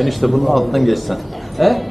Enişte bunun altından geçsen. He?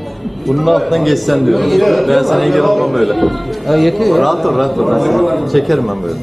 Bunun altından geçsen diyorum. Ben sana engel olmam böyle. Ha, yetiyor ya. Rahat ol, rahat ol. Ben seni çekerim ben böyle.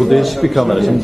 Bu değişik bir kamera. Şimdi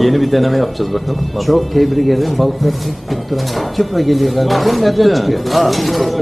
yeni bir deneme yapacağız bakalım. Nasıl? Çok tebrik ederim. Balık metrik tutturan. Çıpla geliyorlar. Bizim mercan mi? çıkıyor. Ha.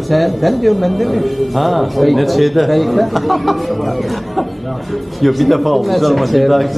Sen, ben diyorum ben demiyorum. Ha, Kayıkta- net şeyde. Kayıkta. Yok bir defa olmuş ama bir Seyret- dahaki.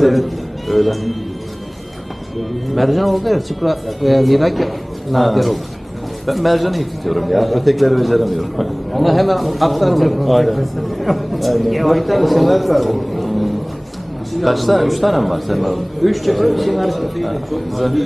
Öyle. Mercan oldu ya. Çıpla veya lirak nadir oldu. Ben mercanı iyi tutuyorum ya. Ötekileri beceremiyorum. Onu hemen aktarım. Aynen. Ya bir tane semer var. Kaç tane? Üç tane mi var senin orada? Üç çıpla bir semer.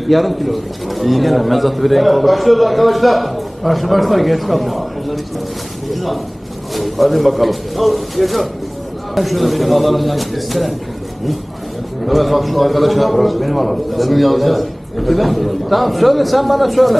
Yarım kilo. İyi gene mezatı bir renk olur. Başlıyoruz arkadaşlar. Karşı başlar geç kaldı. Hadi bakalım. Evet bak şu arkadaşa. Burası benim alanım. Senin yazacağız. Tamam söyle sen bana söyle.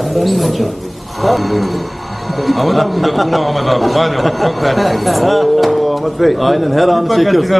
Ahmet abi de bunu Ahmet abi var ya bak çok tertemiz. Oo Ahmet Bey. Aynen her anı çekiyoruz. yok.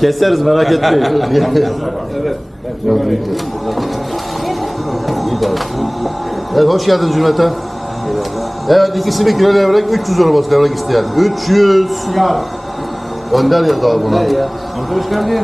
Keseriz merak etmeyin. Evet hoş geldiniz cümleten. Evet ikisi bir kilo levrek 300 lira olması levrek isteyen. 300. Önder yaz abi buna. Ya. Hoş geldin.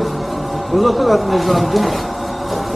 Buz otur at Necmi amcım.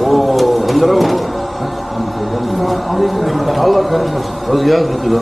Oo Önder'e bak. Allah karışmasın. Az yaz bir kilo.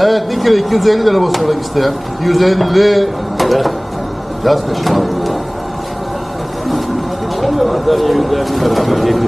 Evet 1 kilo 250 lira levrek isteyen. 250. Yaz kaşın abi.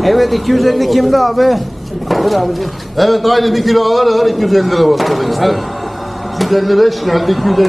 Evet 250 kimde abi? Dur abicim. Evet aynı 1 kilo ağır ağır 250 lira levrek isteyen. 255 geldi 250.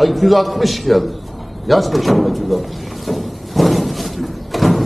Ay 260 geldi. Yaz kaşın 260.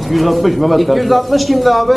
260 Mehmet 260 kimde abi?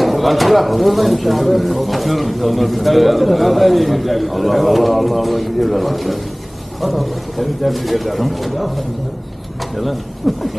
Buradaymış abi. Allah Allah Allah gidiyorlar. Gel lan.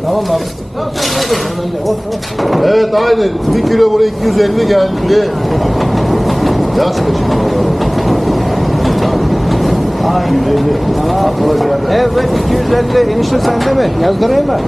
Tamam abi. Evet aynı 1 kilo buraya 250 geldi. Yaz kaşın. Evet 250 enişte sende mi? Yazdırayım mı?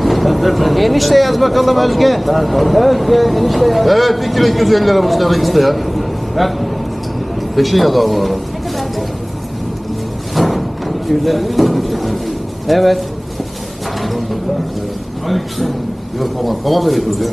Enişte yaz bakalım Özge. Özge enişte yaz. Evet 1 kilo 250 lira bu sene isteyen. Peşin yaz abi bana. 250. Evet. Yok tamam. Tamam da yapıyoruz ya.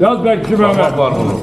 Yaz bekçi Mehmet. var bunun.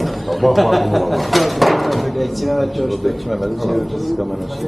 Buradaki Mehmet'i çevireceğiz kamera şey.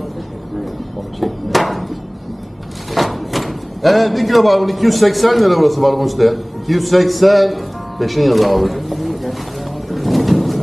Onu çekmiyor. Evet 1 kilo barbun 280 lira burası barbun isteyen. 280. Peşin yaz abi.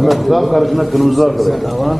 Evet tam karşına kırmızı arkadaş. Tamam.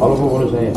Al bu bunu sen ye.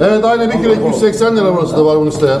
Evet aynı 1 kilo 280 lira burası da barbun isteyen.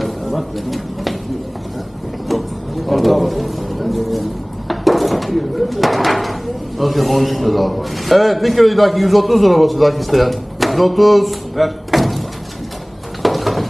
Özge boncuk yaz abi. Evet 1 kilo idaki 130 lira burası idaki isteyen. 130. Ver.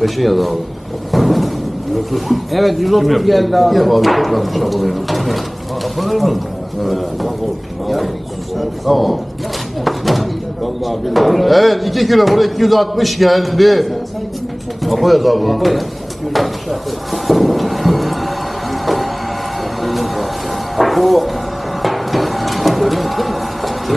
Peşin yaz abi. Evet 130 geldi abi. Niye abi çok varmış abalayı. Evet. Tamam. Evet 2 kilo burada 260 geldi. Apo yaz abi. Apo.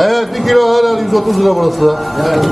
Evet 1 kilo ağır 130 lira burası. Evet.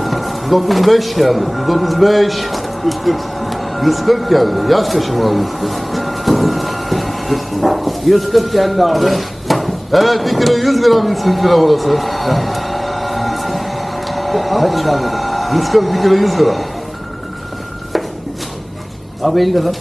135 geldi. 135. 140 geldi. Yaz kaşımı aldı üstü. 140 geldi abi. Evet 1 kilo 100 gram 140 lira burası. Hadi abi. 140 1 kilo 100 gram. Abi 50 lira.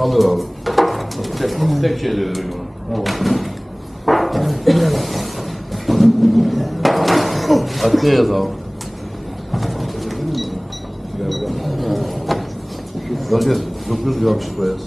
Alır abi. Tek, tek şeyleri bunu. Adliye yaz abi. Bakın 900 gram şıkla yaz.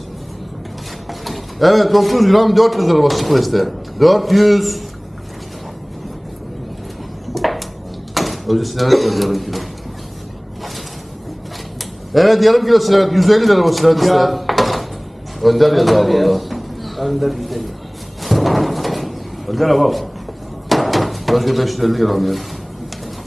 Evet 900 gram 400 lira bak şıkla iste. 400. Önce sinevet yaz yarım kilo. Evet yarım kilo sinevet 150 lira bu sinevet iste. Önder yaz abi orada. Önder yüzdeli. Önder abi. Özge 550 gram ya.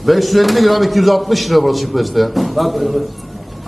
550 gram 260 lira burası çift ya. Bak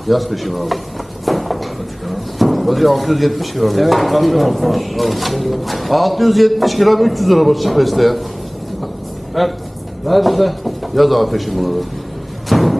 Yaz peşin abi. Özge 670 gram evet bakıyorum. 670 gram 300 lira burası çift ya. Ver burada. Yaz abi peşin bunu da.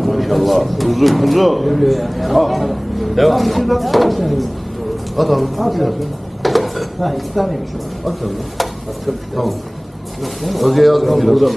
Maşallah. Kuzu kuzu. Yani. Devam. At abi. Ha iki taneymiş o. At abi. Tamam. Özge yaz bir kilo.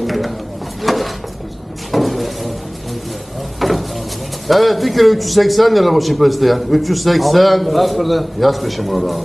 Evet 1 kilo 380 lira bu çift ya. 380. Bak burada. Yaz peşin bunu da abi.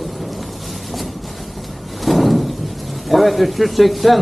Evet 380.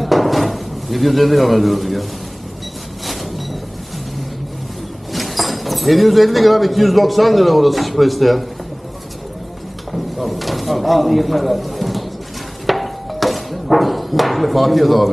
750 gram ödüyoruz ya. 750 gram 290 lira burası çift ya. Al 20 ver. Şimdi Fatih yaz abi.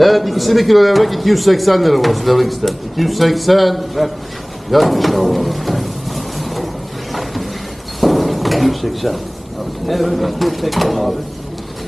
Evet ikisi bir kilo levrek 280 lira burası levrek ister. 280 yazmış ya bu arada. 180. Evet 280 abi.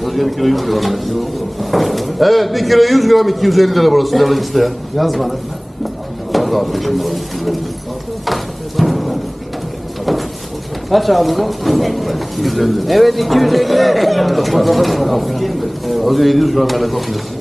Özge bir kilo 100 gram. Evet bir kilo 100 gram 250 lira burası levrek isteyen. Yaz bana. Abi. Kaç abi bu? 250. Evet 250. Özge 700 gram melek okuyorsun.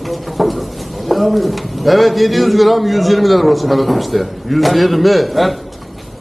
Evet 700 gram 120 lira burası melek isteyen. 120. Ver.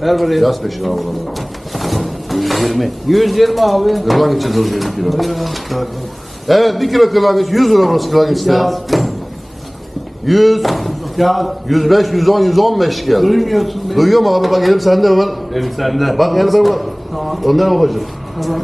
Ver buraya. Yaz peşin abi bunu. 120. 120 abi. Kırlangıç yazıyoruz 7 kilo. Evet 1 kilo kırlangıç 100 lira burası kırlangıç isteyen. 100, Ya 105, 110, 115 geldi. duymuyorsun beni. Duyuyor mu abi? Bak elim sende mi? Elim sende. Bak elim sende. Tamam. Önder babacığım. Tamam.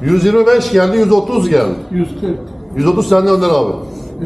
Duyuyorsun. 125 geldi, 130 geldi. 140. 130 sende Önder abi.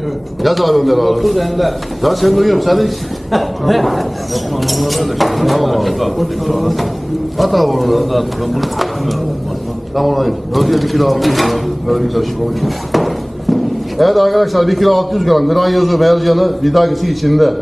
Evet. Yaz abi Önder abi. 30 ender. Ya seni duyuyorum, sen de hiç. tamam abi. At abi onu da. Tamam hayır. Özge 1 kilo 600 gram. Böyle bir karışık olmuş. Evet arkadaşlar 1 kilo 600 gram. Gran yazıyor mercanı vidagisi içinde.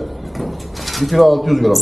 1 kilo 600 gram.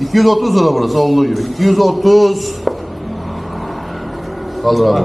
230 lira burası olduğu gibi. 230. Kaldır abi.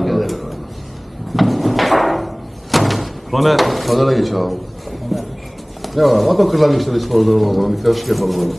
Soner. Pazara geç abi. Ne var abi? At o kırlangıçları sporları bakalım. Bir karışık yapalım onu.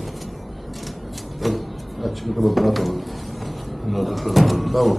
Aç Tamam.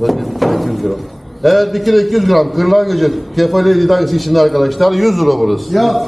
Bakın 200 gram. Evet 1 kilo 200 gram kırlangıcı kefali lidangısı içinde arkadaşlar 100 lira burası. Ya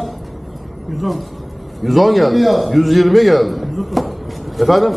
110. 110 geldi. Ya. 120 geldi. Efendim?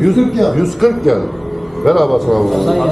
100, 140 ya. 140 geldi. Ver abi abi. Sen yaz.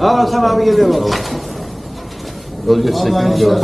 Al Hasan abi geliyor bak. Özge 800 gram.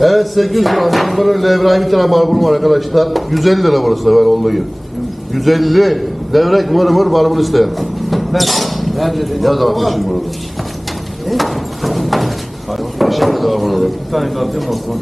Evet 800 gram. Bunların levrek bir tane barbun var arkadaşlar. 150 lira burası da ver olduğu gibi. 150 levrek mır mır barbun isteyen. Ver. Ver dedi. Yaz abi şimdi bunu da. Şimdi daha bunu. Bir tane kalacağım Osman.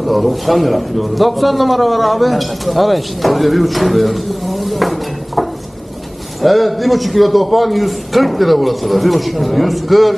Hadi abi. 90 lira. 90 numara var abi. Al işte. Önce bir buçuk lira yaz. Evet, bir buçuk kilo topan 140 lira burası da. Bir buçuk kilo. 140.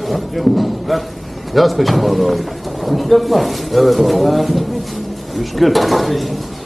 Yaz peşin orada abi. 140 mu? Evet abi. 140.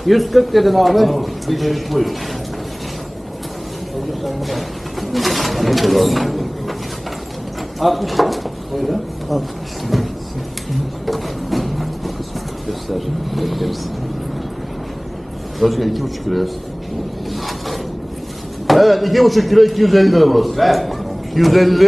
140 dedim abi. Neyse abi. 60. Göster. Bekleriz. Özge iki buçuk kilo yaz. Evet, iki buçuk kilo 250 lira burası. Ver. 250.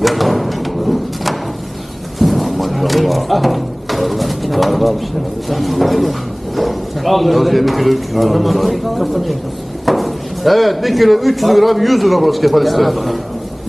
Yaz abi. Maşallah. Darbe almış herhalde. Özge bir kilo 300 lira. Evet, bir kilo 300 gram 100 lira burası kefal istedim.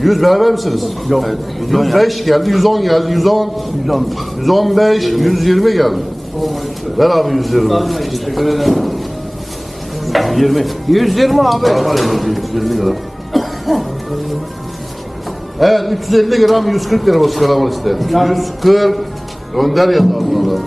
100 beraber misiniz? Yok. 105 geldi, 110 geldi, 110, 115, 120 geldi. Ver abi 120. 20. 120 abi. Var ya burada 120 gram. Evet 350 gram 140 lira başı karaman iste. 140 Önder yaz abi buna da.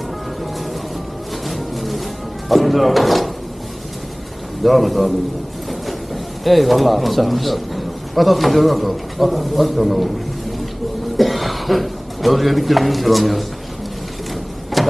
Devam et abi. Eyvallah. Sağ ol. At at üzerine at abi. At at sana oğlum. Özge 1 kilo 100 gram yaz.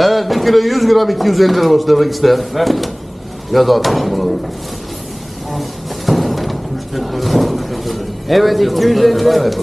Evet 1 kilo 100 gram 250 lira başı demek isteyen. Yaz arkadaşım buna da. Evet 250. Öyle yaparız.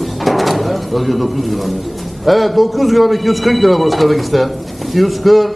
Özgür 900 gram. Evet 900 gram 240 lira burası demek isteyen. 240.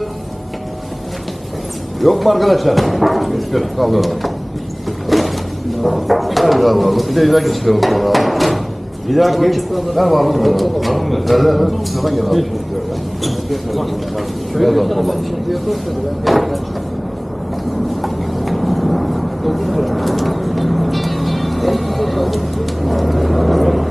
Yok mu arkadaşlar? 140. Kaldır abi. Ver bir daha bakalım. Bir de ileriki çıkaralım sonra abi. Bir daha geç. Ver var mı? Ver ver ver. Sıradan gel abi. Şuraya da atalım.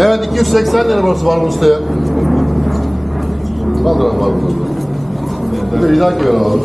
Evet 280 lira burası var Mustafa. Kaldır abi var burada. Bir de ilan ver abi.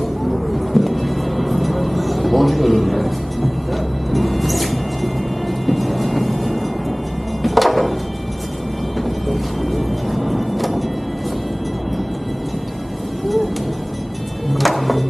Boncuk ödüyoruz ya.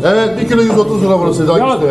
Evet 1 kilo 130 lira burası ilan işte.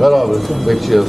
Ver abi. Bekçi yaz.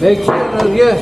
Peki Özge.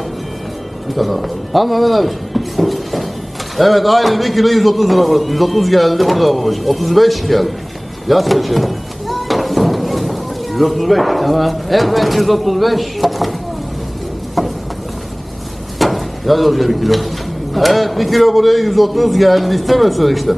Bir tane daha. Al Mehmet abi. Evet aynı 1 kilo 130 lira burası. 130 geldi burada babacığım. 35 geldi. Yaz kaçı? 135. Tamam. Evet 135. Yaz oraya 1 kilo. Evet 1 kilo buraya 130 geldi. İstemiyorsun işte.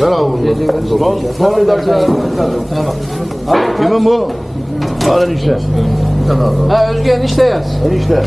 Ver abi bunu. 130. Son bir dakika. Kimin bu? Alın işte. Bir tane daha. Ha Özge enişte yaz. Enişte.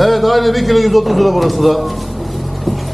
Evet aynı 1 kilo 130 lira burası da.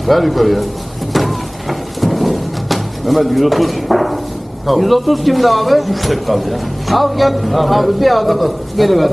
Ver yukarıya. Mehmet 130. Tamam. 130 kimdi abi? Tek kaldı ya. Al gel. Abi bir adım geri ver.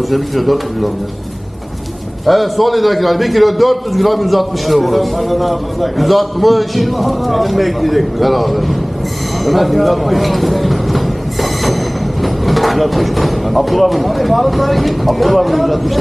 Özce 1 kilo 400 gram ya. Evet son idakiler 1 kilo 400 gram 160 lira burası. 160. Benim bekleyecek. Ver abi. Mehmet 160. 160. Abdullah abi. Abdullah abi 160.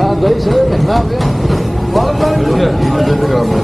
Ha dayı söyle mi? Ne yapıyor? 750 gram ya.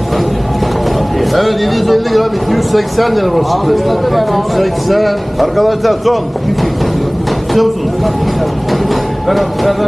Evet 750 gram 280 lira burası. Abi, hadi ver abi. 280. Arkadaşlar son. İstiyor musunuz?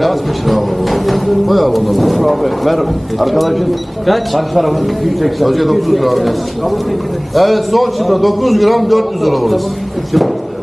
Yaz peşin abi. Koy abi onları. Abi ver. Arkadaşın. Kaç? Kaç para var? 280. Önce 900 gram yaz. Evet son çıta 9 gram 400 lira burası.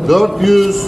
400.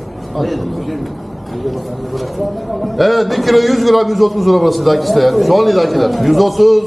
Bir kilo yapalım abi. Evet 1 kilo 100 gram 130 lira burası idaki isteyen. Son idakiler. 130.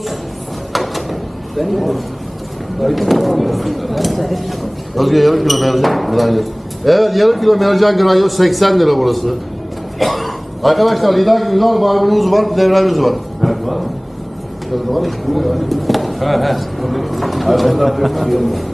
Özge yarım kilo mercan granyo. Evet yarım kilo mercan granyo 80 lira burası. Arkadaşlar idaki var, maymunumuz var, devremiz var. He he.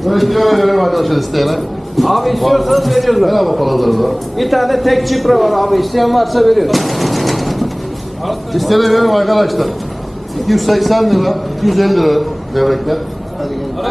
Böyle kilo verelim arkadaşlar isteyene. Abi istiyorsanız veriyoruz ben. Merhaba palazları da. Bir tane tek çipra var abi. İsteyen varsa veriyoruz. İsteyene verelim arkadaşlar. 280 lira, 250 lira devrekler.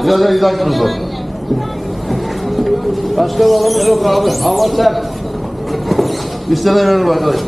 Biraz da idakimiz var. Başka balımız yok abi. Hava sert. İsteyene verelim arkadaşlar.